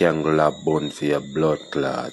rectangular bun for your blood clot.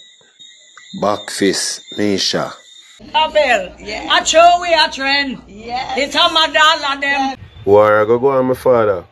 Back fist, Nisha. Abel, Yeah. I show we a trend. Yes. It's a madala them. War go go on my father.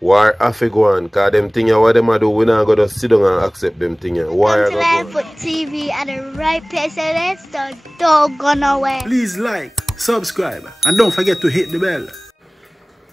War have to go on, cause them thing ya what them a do, we not go to sit down and accept them thing ya. War Come go to go on. Lionfoot TV at the right place and let's so don't go. Please like, subscribe, and don't forget to hit the bell.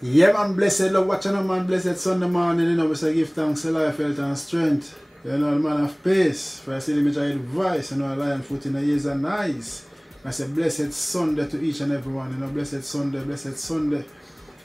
Yeah, man, blessed love watching a man, blessed Sunday morning, you know, we say give thanks to life, health, and strength. You know, the man of peace, for I see the image of advice, you know, a lion foot in the ears and eyes. I say, blessed Sunday to each and everyone, you know, blessed Sunday, blessed Sunday.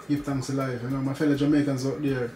Give thanks to life, you know, my fellow Jamaicans out there,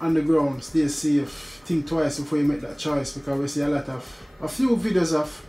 on the ground, stay safe, think twice before you make that choice, because we see a lot of, a few videos of,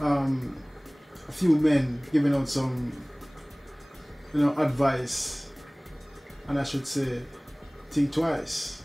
um, a few men giving out some, you know, advice and I should say, think twice.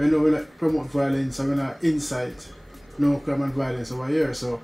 We know we not promote violence and we not incite no crime and violence over here, so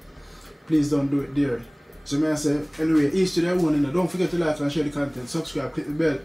please don't do it there. So may I say, anyway, each to their own, don't forget to like and share the content, subscribe, click the bell.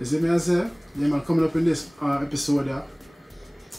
You see me I say, yeah man, coming up in this uh, episode, uh,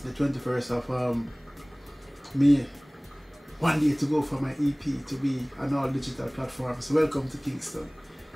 the 21st of um, May, one day to go for my EP to be on all digital platforms. So welcome to Kingston.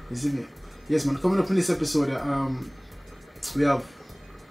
You see me? Yes man, coming up in this episode, uh, um, we have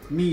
me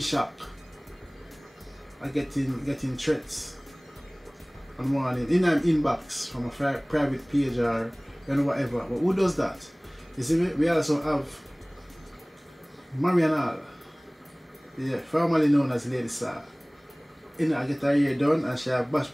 are getting getting threats on morning in an inbox from a private page or know whatever. But who does that? You see, we, we also have Marion Hall, yeah, formerly known as Lady Saw. You know, I get her hair done and she have bash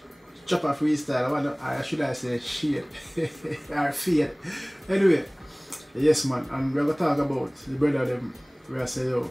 chop a freestyle. I I should I say shit or fear. Anyway, yes man, and we're gonna talk about the brother them where I say yo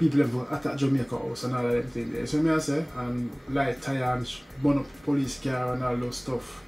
people them for attack Jamaica house and all of them things there. So me I say and light tire and burn up police car and all those stuff.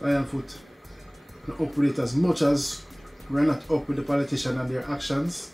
Lionfoot not operate as much as we're not up with the politician and their actions.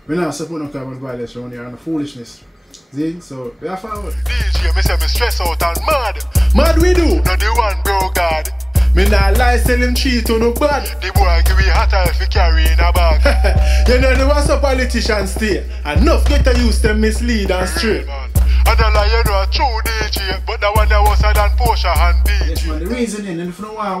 We're not support no and violence around here and the foolishness. See? So we are forward. DJ, me say me stress out and mad. Mad we do! Not the one, bro, God. Me not lie, sell him cheat on no bad. The boy give me hotter if he carry in a bag. you know the was a politician stay. Enough get to use them mislead and stray. Man. And then like you know a true DJ, but that one that was than Porsche and Yes DJ. man, the reason in, and if you don't want to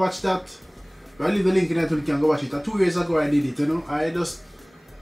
watch that, I'll leave the link in there so you can go watch it. Uh, two years ago I did it, you know. I just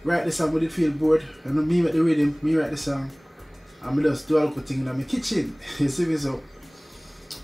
write the song, but it feel bored. You know, me make the rhythm, me write the song. And me just do a little thing in my kitchen. you see me so?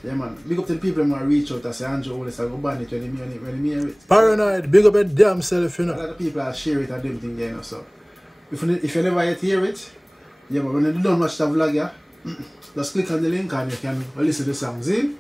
Yeah man, big up to the people who reach out and say Andrew Holness, I go ban it when they hear it. When they hear it. Paranoid, big up your damn self, you know. A lot of people are share it and them thing there, you know. So if you, if you never yet hear it, yeah, but when you don't watch the vlog, yeah, just click on the link and you can listen to the song. See?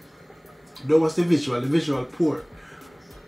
Don't watch the visual, the visual poor.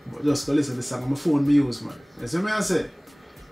But just go listen to the song my phone me use, man. You see me I say?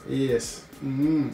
Yes. Mm-hmm.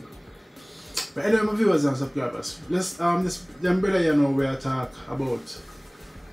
But anyway, my viewers and subscribers, let's um this them brother you know where I talk about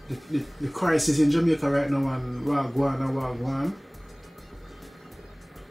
the, the, crisis in Jamaica right now and Wagwan and Wagwan.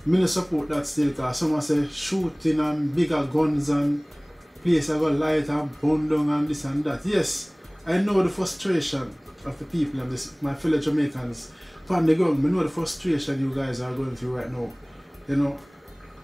Me no support that still cause someone say shooting and bigger guns and place I got light and burn down and this and that. Yes, I know the frustration of the people and this, my fellow Jamaicans from the ground. I know the frustration you guys are going through right now. You know,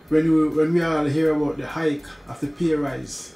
when you when we all hear about the hike of the pay rise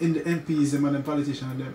in the MPs and the politicians and them.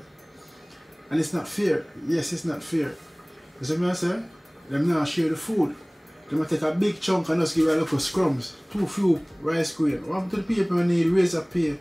And it's not fair. Yes, it's not fair. You see me I say? Them now share the food. Might take a big chunk and just give a little scrums. Too few rice grain. What to the people when they raise a pay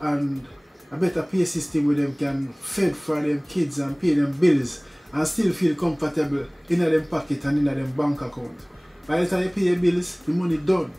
and a better pay system where them can feed for them kids and pay them bills and still feel comfortable in them pocket and in them bank account. By the time you pay your bills, the money done.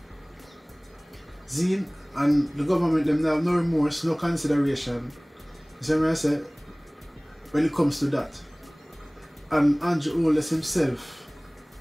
Zine and the government them now have no remorse, no consideration. You see what I say? When it comes to that. And Andrew Holness himself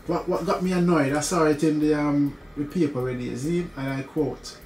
what what got me annoyed, I saw it in the um the paper already, see, and I quote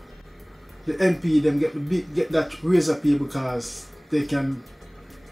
the MP them get the get that razor pay because they can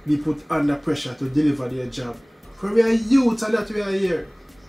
be put under pressure to deliver their job. For we are youth and that we are here.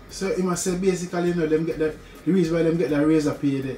So he must say basically you know them get that the reason why them get that razor pay there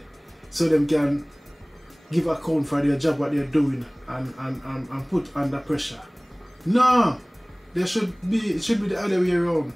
so them can give account for their job what they're doing and, and, and, and put under pressure. No! There should be it should be the other way around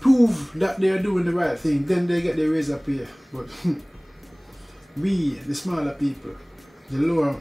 prove that they're doing the right thing, then they get their raise up here. But we, the smaller people, the lower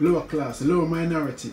lower class, the lower minority,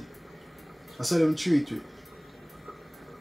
that's how them treat we.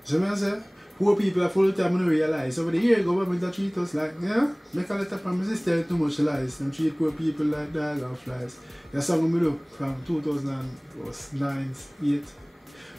So me I say, poor people are full time and realize over the year government that treat us like, yeah, make a lot of promises tell too much lies and treat poor people like dogs and flies. That's song we do from 2009, 8.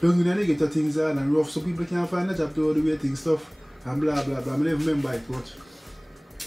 Don't get the things hard and rough so people can't find a job to all the way things stuff and blah blah blah. I never remember it but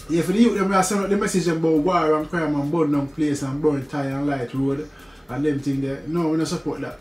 yeah, for the youth, them I send out the message about war and crime and burn down place and burn tie and light road and them thing there. No, we don't support that.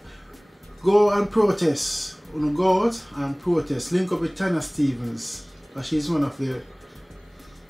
Go and protest. You go out and protest. Link up with Tanya Stephens. Because she's one of the,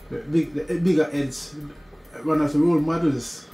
the big the bigger heads, one of the role models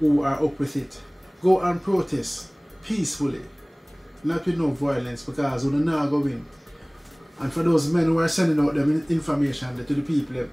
who are up with it. Go and protest peacefully. Not with no violence because we know go win. And for those men who are sending out them information to the people, eh, them,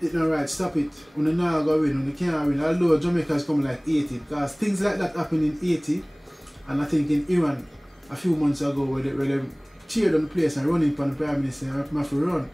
it's not right, stop it. You not go win, when you can't win, although Jamaica's come like Haiti, because things like that happen in Haiti, and I think in Iran a few months ago where they, they cheered on the place and running upon the Prime Minister and to run.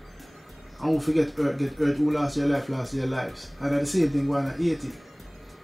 We forget hurt, get hurt who lost their life, lost their lives. And the same thing going at Haiti.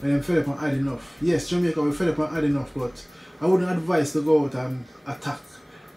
And then fed up and had enough. Yes, Jamaica we fed up and had enough, but I wouldn't advise to go out and attack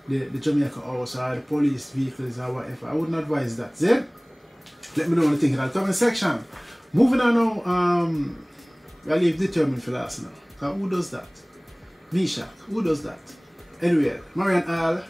the, the Jamaica house or the police vehicles or whatever. I wouldn't advise that. Then let me know what you think in the comment section. Moving on now, um I leave determined for last now. 'Cause who does that? Meshack, who does that? Anyway, Marion Hall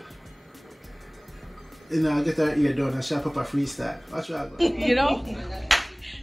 you know, get her ear done and shop up a freestyle. Watch what I go. You know?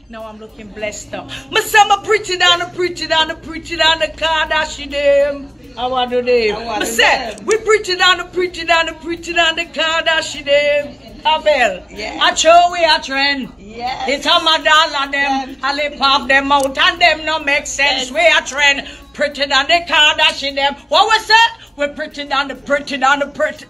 Now I'm looking blessed up. My son, I preach it down, I preach it down, I preach it down the Kardashian them. I want to them. I said, we preach it down, I preach it down, I preach it down the Kardashian them. Abel, Yes. I show we a trend. Yes. It's a madonna them, I lip pop them out and them no make sense. We a trend. Pretty than the Kardashian them. What was that? We're pretty than the pretty than the pretty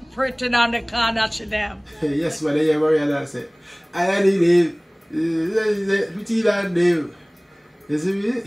pretty than the Kardashian them. yes, but then you Marion Hall say, I had it, pretty that name. You see me?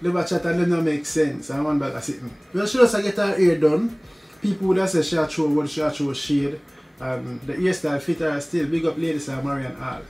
Never chat and them not make sense. I want back a sitting. Well, she just get her hair done. People would have said she a throw what she a throw shade. Um, the hairstyle fit her still. Big up ladies and Marion Hall.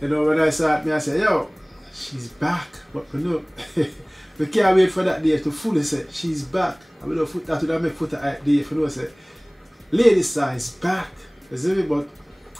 You know, when I saw it, me I say, yo, she's back. But you know, we can't wait for that day to fully say, she's back. I will put that to that make put a day for know say, star is back. You see me? But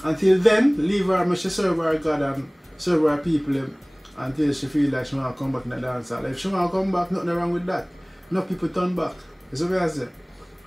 until then, leave her, make she serve her God and serve her people um, until she feel like she want to come back in the dance hall. If she want to come back, nothing wrong with that. No people turn back. See what I say?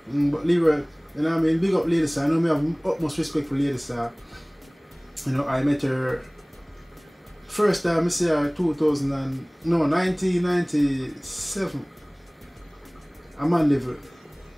Mm, but leave her, you know what I mean? Big up Lady Star. I know me have utmost respect for Lady Star. You know, I met her first time I see her 2000 and, no, 1997. I'm on level.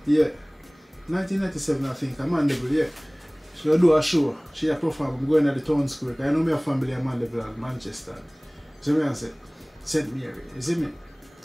Yeah. 1997 I think. I'm on level, yeah. She do a show. She a perform. I'm going to the town square. I know a family I'm on level in Manchester. So me I say, St. Mary, you see me?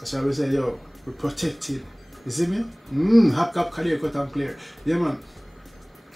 So I will say, yo, we're protected. You see me? Mmm, hap cap clear cut and clear. Yeah man.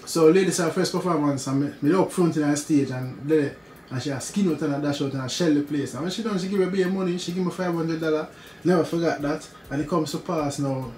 So ladies our first performance and me, me up front in the stage and there and she a skin out and a dash out and a shell the place. And when she done she give me beer money, she give me five hundred dollar. Never forgot that. And it comes to pass now.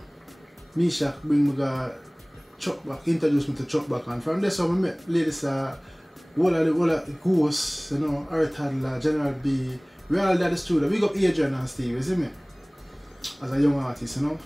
Misha bring me go Chuck back, introduce me to Chuck back and from there so I met ladies uh all of the all of the ghosts, you know, Art Handler, General B, we all at the studio. Big up Adrian and Steve, you see me? As a young artist, you know.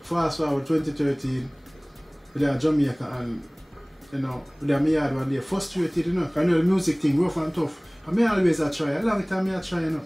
Fast forward 2013, we there Jamaica and you know, we there me yard one day, frustrated, you know, 'cause I know the music thing rough and tough. And me always a try, a long time me a try, you know.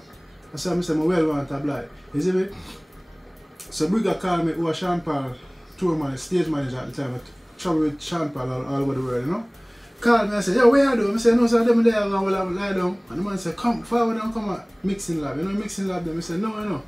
That's why I say I well want to apply. You see me? So Brigga called me who was Sean Paul, tour man, stage manager at the time, Travel with Sean Paul all, all over the world, you know. Called me and said, yo, where are you? I said, no, sir, them there, I'm going to lie down. And the man said, come forward and come at mixing lab. You know, mixing lab them. I said, no, you know.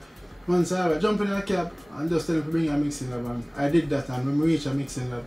Man said, alright, jump in a cab and just tell him to bring a mixing lab. And I did that, and when we reached a mixing lab,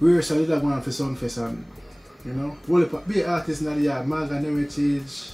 we were solid going on for Sumfest and, you know, of big artists in the yard, Morgan Heritage,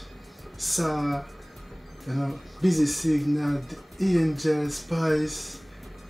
Sa, you know, Busy Signal, D'Angel, Spice,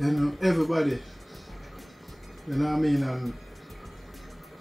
you know, everybody. You know what I mean? And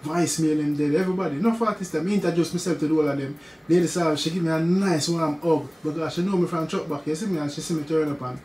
voicemail him dead, everybody. Enough artists them introduce myself to all of them. Lady Saw, she give me a nice warm hug because she know me from truck back, you see me and she see me turn up and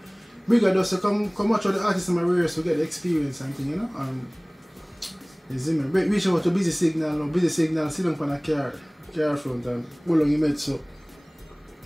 Bigger just to come come watch all the artists in my rehearsal to get the experience and thing, you know? And you see me. Re- Reach out to busy signal now, busy signal, sit down on a car, car front and how long you meds up.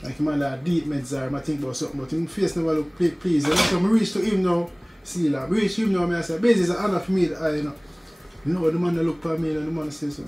Like man like deep meds are, I think about something, but him face never look ple- pleased. And so I reach to him now, see like, reach him now, I say, busy is an honor for me, that I, you know. No, the man that look at me and the man say so.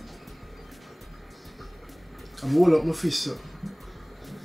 I'm roll up my fist so.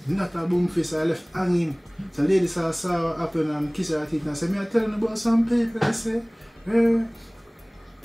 Not a boom fist, I left hanging. So lady saw saw happened and kiss her teeth and say, me I telling about some people, I say, eh.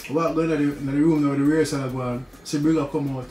Walk going to the, in the room now, the rehearsal go on. See Brigger come out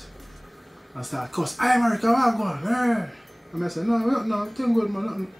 and start cuss, Hi America, what go on? Eh. And I say, no, no, no, thing good man, nothing.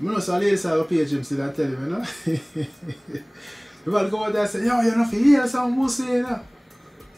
I know so lady saw go page him still and tell him, you know. man come out there and say, yo, you know, for hear some who say that.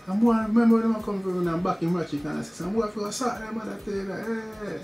And boy, I remember when I come from and back in Ratchet and I say, some boy, I forgot sort them mother tell you that, eh.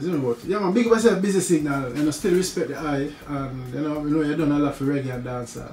You know what? Yeah man, big up yourself, busy signal, you know, still respect the eye and you know, you know you done a lot for reggae and dancehall.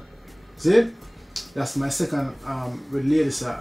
See? That's my second um with Lady Saw.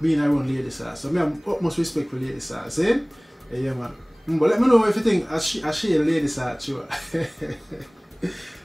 Being around Lady Saw. So me have utmost respect for Lady Saw. See? Yeah man. Mm, but let me know if you think I she I she a Lady Saw sure.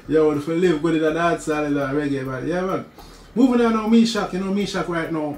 yeah, well, if you live good in the dancehall and the reggae man. Yeah man. Moving on now, Meshack, you know Meshack right now.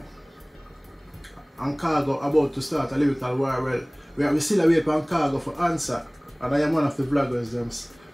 And Khago about to start a lyrical war. Well, we are we still away on Khago for answer. And I am one of the vloggers them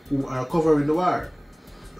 who are covering the war.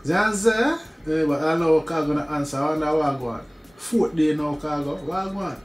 That's uh, eh, but I know Khago gonna answer. I wonder what go on. Fourth day now, Khago. What go on?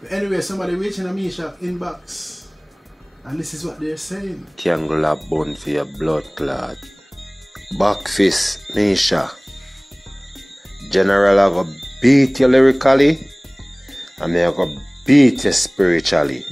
But anyway, somebody reaching a Meshack inbox. And this is what they're saying. Triangular bone for your blood clot. Back fist, Misha. General, I go beat you lyrically. And I go beat you spiritually.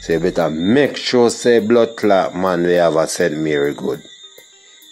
So you better make sure say blood clot man we have a said Mary good.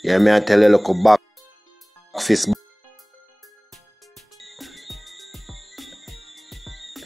You hear me I tell you look back fist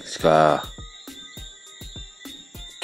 Scar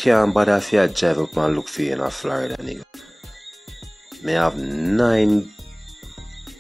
can't bother if you drive up and look for you in Florida nigga. Me have nine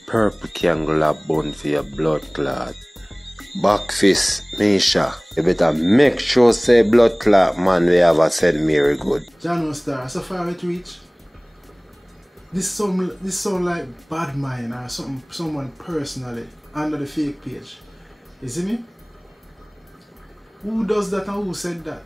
purple triangular bone for your blood clot. Back Misha. You better make sure say blood clot man we have a said Mary good. John Star, so far it reach. This sound this sound like bad mind or something someone personally under the fake page. You see me? Who does that and who said that?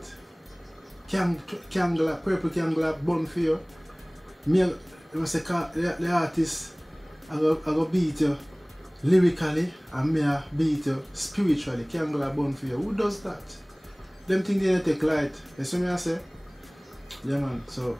Cang Cangler, purple Cangler bun for you. Me must say the, the artist I go, I go beat you lyrically and me I beat you spiritually. Bun for you. Who does that? Them things they take light. You see me I say? Yeah man, so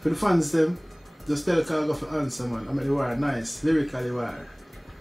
for the fans them, just tell Khago for answer man. I mean they were nice, lyrically were.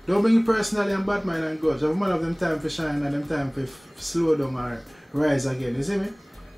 Don't bring it personally and bad mind and grudge. Have man of them time for shine and them time for slow down or rise again. You see me?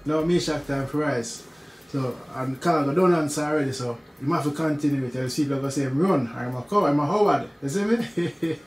Now Meshack time for rise. So and Khago don't answer already, so you have to continue with it. You see people go say run, I'm a cow, I'm a Howard. You see me?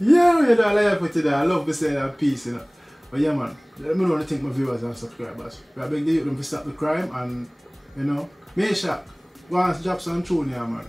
yeah, you know, I like put it there. I love to say that piece, you know. But yeah man, let me know what you think my viewers and subscribers. I beg them to stop the crime and you know, Meshack. Go and drop some tune here man.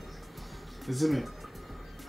You see me?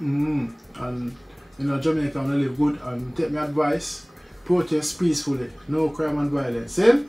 Mm, and you know Jamaica wanna live good and take my advice. Protest peacefully, no crime and violence. See?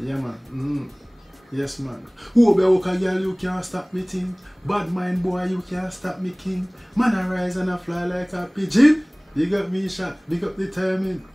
Yeah man. Mm. Yes man. Who be walk a girl you can't stop me thing. Bad mind boy you can't stop me king. Man I rise and I fly like a pigeon. Big up Meshack. Big up the timing.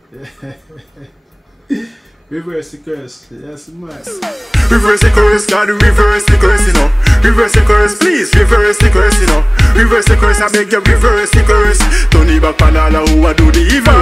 Reverse the curse. Yes man. Reverse the curse, God, reverse the curse, you know. Reverse the curse, please, reverse the curse, you know. Reverse the curse, I beg you, reverse the curse. Don't even pan all who a do the evil.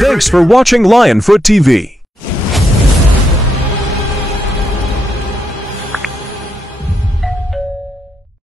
Thanks for watching Lionfoot TV.